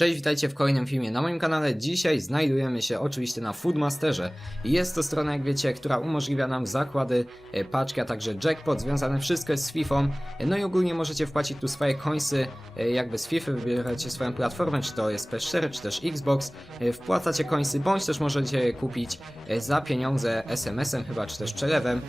Cześć, witajcie w kolejnym filmie na moim kanale. Dzisiaj znajdujemy się oczywiście na Foodmasterze. Jest to strona, jak wiecie, która umożliwia nam zakłady, e, paczki, a także jackpot, związane wszystko jest z FIFA. No i ogólnie możecie wpłacić tu swoje coinsy, e, jakby z FIFA, wybieracie swoją platformę, czy to jest PS4, czy też Xbox. E, Wpłacacie coinsy, bądź też możecie je kupić za pieniądze SMS-em chyba, czy też przelewem.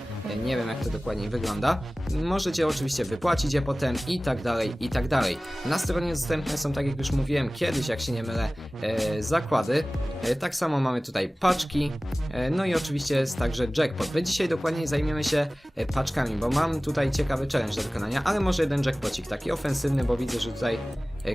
Nie wiem, jak to dokładnie wygląda. Możecie oczywiście wypłacić je potem i tak dalej, i tak dalej. Na stronie dostępne są, tak jak już mówiłem jak się nie mylę, e, zakłady. E, tak samo mamy tutaj paczki, e, no i oczywiście jest także jackpot. My dzisiaj dokładniej zajmiemy się paczkami, bo mam tutaj ciekawy challenge do wykonania, ale może jeden jackpocik, taki ofensywny, bo widzę, że tutaj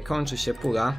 kończy się pula,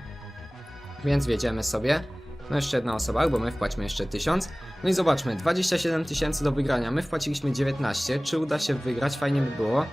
więc wiedziemy sobie. No jeszcze jedna osoba, albo my wpłaćmy jeszcze 1000. No i zobaczmy, 27 tysięcy do wygrania, my wpłaciliśmy 19, czy uda się wygrać, fajnie by było.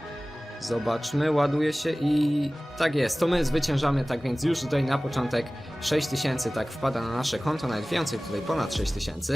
Zobaczmy, ładuje się i tak jest, to my zwyciężamy, tak więc już tutaj na początek 6000 tak wpada na nasze konto, nawet więcej, tutaj ponad 6000.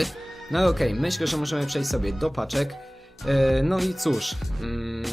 No ale okej, myślę, że możemy przejść sobie do paczek. E, no i cóż, mm,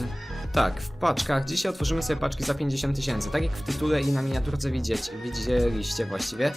tak, w paczkach, dzisiaj otworzymy sobie paczki za 50 tysięcy, tak jak w tytule i na miniaturce widzieć, widzieliście właściwie.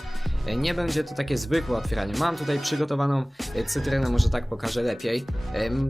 E, Nie będzie to takie zwykłe otwieranie, mam tutaj przygotowaną e, cytrynę, może tak pokażę lepiej.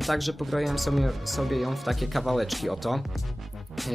Także pokroiłem sobie, sobie ją w takie kawałeczki, oto.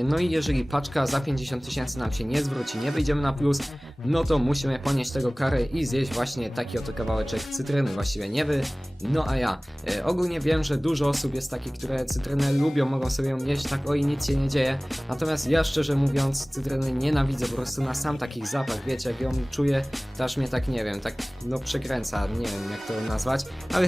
No i jeżeli paczka za 50 tysięcy nam się nie zwróci, nie wyjdziemy na plus, no to musimy ponieść tego karę i zjeść właśnie taki oto kawałeczek cytryny, właściwie nie wy, no a ja. E, ogólnie wiem, że dużo osób jest takich, które cytrynę lubią, mogą sobie ją jeść, tak oj nic się nie dzieje, natomiast ja szczerze mówiąc cytryny nienawidzę po prostu na sam takich zapach, wiecie, jak ją czuję, to aż mnie tak nie wiem, tak no przekręca, nie wiem jak to nazwać, ale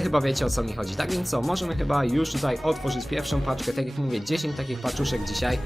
chyba wiecie o co mi chodzi. Tak więc co, możemy chyba już tutaj otworzyć pierwszą paczkę, tak jak mówię, 10 takich paczuszek dzisiaj.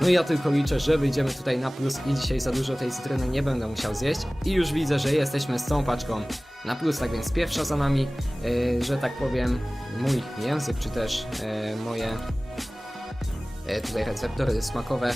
No i ja tylko liczę, że wyjdziemy tutaj na plus i dzisiaj za dużo tej cytryny nie będę musiał zjeść. I już widzę, że jesteśmy z tą paczką na plus, tak więc pierwsza za nami, yy, że tak powiem, mój język, czy też yy, moje yy, tutaj receptory smakowe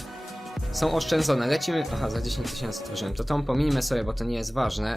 są oszczędzone. Lecimy. Aha, za 10 tysięcy tworzyłem. To tą pominimy sobie, bo to nie jest ważne.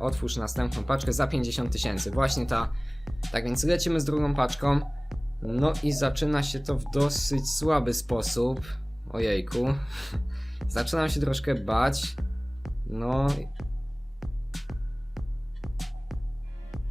Otwórz następną paczkę za 50 tysięcy. Właśnie ta. Tak więc lecimy z drugą paczką. No i zaczyna się to w dosyć słaby sposób. Ojejku. Zaczynam się troszkę bać. No.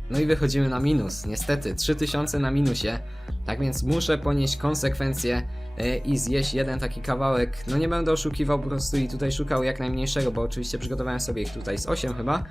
No i wychodzimy na minus. Niestety, 3000 na minusie. Tak więc muszę ponieść konsekwencje e, i zjeść jeden taki kawałek. No nie będę oszukiwał po prostu i tutaj szukał jak najmniejszego, bo oczywiście przygotowałem sobie ich tutaj z 8 chyba.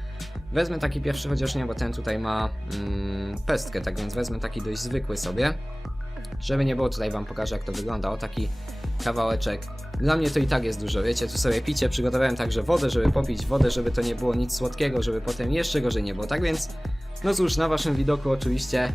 Wezmę taki pierwszy, chociaż nie, bo ten tutaj ma mm, pestkę, tak więc wezmę taki dość zwykły sobie. Żeby nie było, tutaj wam pokażę jak to wygląda. O taki kawałeczek. Dla mnie to i tak jest dużo, wiecie, tu sobie picie, przygotowałem także wodę, żeby popić wodę, żeby to nie było nic słodkiego, żeby potem jeszcze gorzej nie było. Tak więc, no cóż, na waszym widoku oczywiście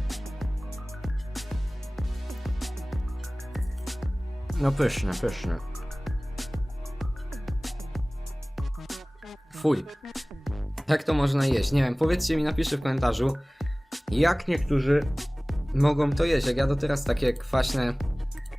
No pyszne, pyszne. Fuj. Jak to można jeść? Nie wiem, powiedzcie mi, napiszcie w komentarzu, jak niektórzy mogą to jeść. Jak ja do teraz takie kwaśne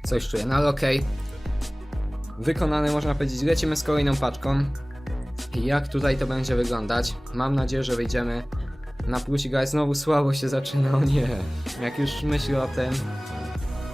coś czuję, no ale okej. Wykonane można powiedzieć. Lecimy z kolejną paczką. Jak tutaj to będzie wyglądać? Mam nadzieję, że wyjdziemy na plusik, ale znowu słabo się zaczyna, o nie. Jak już myślę o tym,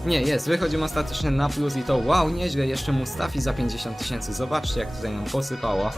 nie, jest, wychodzimy ostatecznie na plus i to wow, nieźle, jeszcze Mustafi za 50 tysięcy, zobaczcie jak tutaj nam posypało.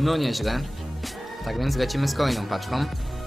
No nieźle. Tak więc lecimy z kolejną paczką,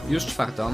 już czwartą.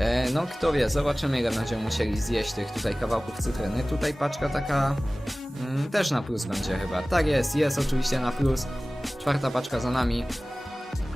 E, no kto wie, zobaczymy ile będziemy musieli zjeść tych tutaj kawałków cytryny. Tutaj paczka taka mm, też na plus będzie chyba. Tak jest, jest oczywiście na plus. Czwarta paczka za nami.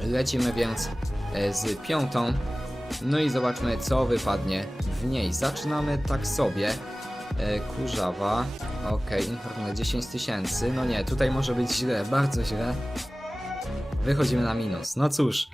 Lecimy więc e, z piątą. No i zobaczmy co wypadnie w niej. Zaczynamy tak sobie. E, kurzawa. Okej, okay, 10 tysięcy. No nie, tutaj może być źle, bardzo źle. Wychodzimy na minus. No cóż,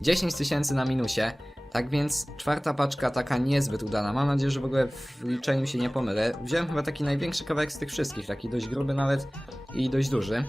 10 tysięcy na minusie. Tak więc czwarta paczka taka niezbyt udana. Mam nadzieję, że w ogóle w liczeniu się nie pomylę. Wziąłem chyba taki największy kawałek z tych wszystkich, taki dość gruby nawet i dość duży.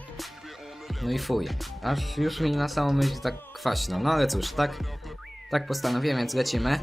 No i fuj. Aż już mi na samą myśl tak kwaśno. No ale cóż, tak, tak postanowiłem, więc lecimy.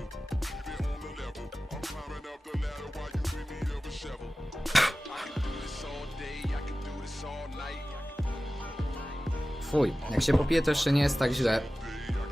Fuj, jak się popije to jeszcze nie jest tak źle,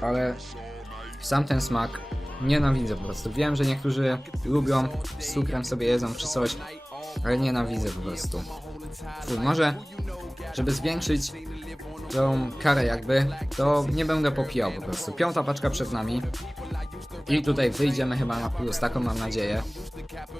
ale sam ten smak nienawidzę po prostu. Wiem, że niektórzy lubią, z cukrem sobie jedzą czy coś, ale nienawidzę po prostu. Fuj, może, żeby zwiększyć tą karę jakby, to nie będę popijał po prostu. Piąta paczka przed nami. I tutaj wyjdziemy chyba na plus, taką mam nadzieję.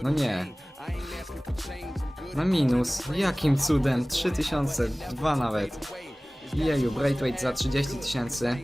No nie. Na minus. Jakim cudem? 3000, dwa nawet. Jeju, Braithwaite za 30 tysięcy.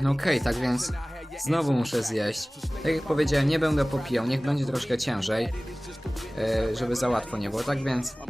No okej, tak więc znowu muszę zjeść. Tak jak powiedziałem, nie będę popijał, niech będzie troszkę ciężej, e, żeby za łatwo nie było. Tak więc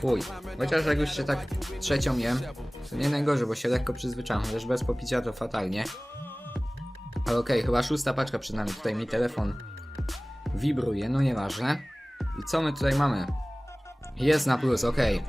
Fuj, chociaż jak już się tak trzecią jem, to nie najgorzej, bo się lekko przyzwyczaiłem, chociaż bez popicia to fatalnie. Ale okej, chyba szósta paczka przed nami, tutaj mi telefon wibruje, no nieważne. I co my tutaj mamy? Jest na plus, okej.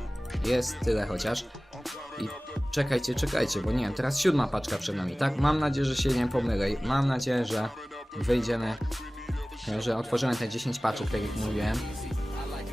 Jest tyle chociaż. I czekajcie, czekajcie, bo nie wiem, teraz siódma paczka przed nami, tak? Mam nadzieję, że się nie pomylę. Mam nadzieję, że wyjdziemy, że otworzymy te 10 paczek, tak jak mówiłem.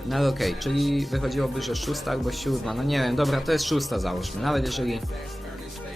No okej, czyli wychodziłoby, że szósta albo siódma, no nie wiem, dobra, to jest szósta załóżmy. Nawet jeżeli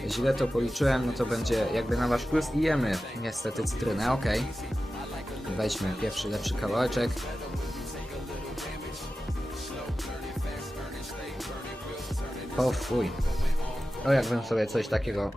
źle to policzyłem, no to będzie jakby na wasz plus i jemy niestety cytrynę, okej. Weźmy pierwszy, lepszy kawałeczek. O fuj. O jakbym sobie coś takiego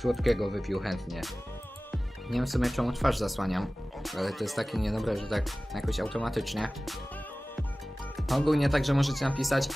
słodkiego wypił chętnie. Nie wiem w sumie czemu twarz zasłaniam, ale to jest takie niedobre, że tak jakoś automatycznie. Ogólnie także możecie napisać,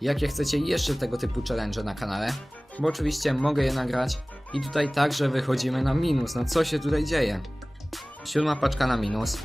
jakie chcecie jeszcze tego typu challenge na kanale, bo oczywiście mogę je nagrać i tutaj także wychodzimy na minus. No co się tutaj dzieje? Siódma paczka na minus.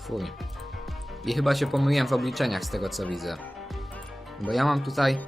Fuj. I chyba się pomyliłem w obliczeniach z tego co widzę. Bo ja mam tutaj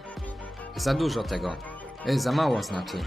za dużo tego. Y, za mało znaczy.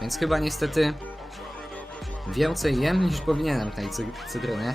Więc chyba niestety więcej jem niż powinienem tej cy cytryny.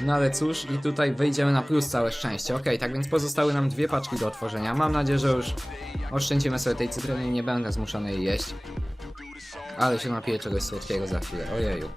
No ale cóż, i tutaj wyjdziemy na plus całe szczęście. Okej, tak więc pozostały nam dwie paczki do otworzenia. Mam nadzieję, że już oszczędzimy sobie tej cytryny i nie będę zmuszony jej jeść. Ale się napiję czegoś słodkiego za chwilę. Ojeju.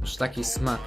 Już taki smak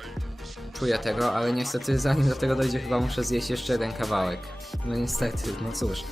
czuję tego, ale niestety zanim do tego dojdzie chyba muszę zjeść jeszcze jeden kawałek. No niestety, no cóż.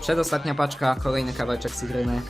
Przedostatnia paczka, kolejny kawałeczek cytryny.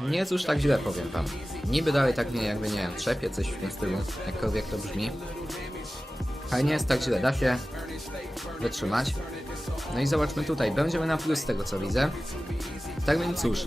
Nie już tak źle, powiem wam. Niby dalej tak mnie jakby, nie wiem, trzepie coś w tym stylu, jakkolwiek to brzmi. Ale nie jest tak źle, da się wytrzymać. No i zobaczmy tutaj, będziemy na plus z tego co widzę. Tak więc cóż.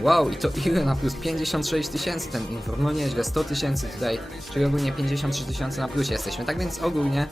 Wow, i to ile na plus? 56 tysięcy ten inform, no nieźle, 100 tysięcy tutaj, czyli ogólnie 53 tysiące na plusie jesteśmy. Tak więc ogólnie,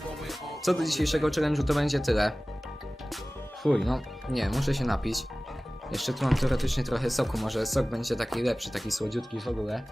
co do dzisiejszego challenge'u to będzie tyle. Fuj, no nie, muszę się napić. Jeszcze tu mam teoretycznie trochę soku, może sok będzie taki lepszy, taki słodziutki w ogóle.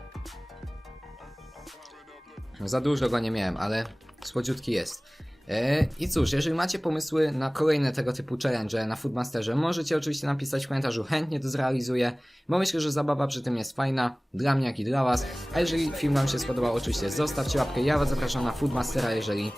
Za dużo go nie miałem, ale słodziutki jest. E, I cóż, jeżeli macie pomysły na kolejne tego typu challenge na Foodmasterze, możecie oczywiście napisać w komentarzu, chętnie to zrealizuję, bo myślę, że zabawa przy tym jest fajna, dla mnie jak i dla was. A jeżeli film wam się spodobał, oczywiście zostawcie łapkę, ja was zapraszam na Foodmastera, jeżeli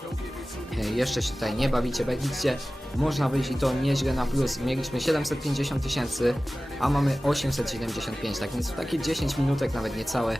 e, jeszcze się tutaj nie bawicie, widzicie, można wyjść i to nieźle na plus. Mieliśmy 750 tysięcy, a mamy 875, tak więc w takie 10 minutek, nawet niecałe,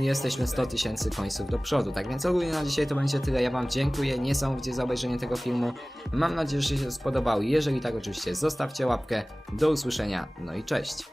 jesteśmy 100 tysięcy końców do przodu. Tak więc ogólnie na dzisiaj to będzie tyle. Ja Wam dziękuję niesamowicie za obejrzenie tego filmu. Mam nadzieję, że się spodobało. Jeżeli tak, oczywiście zostawcie łapkę. Do usłyszenia, no i cześć.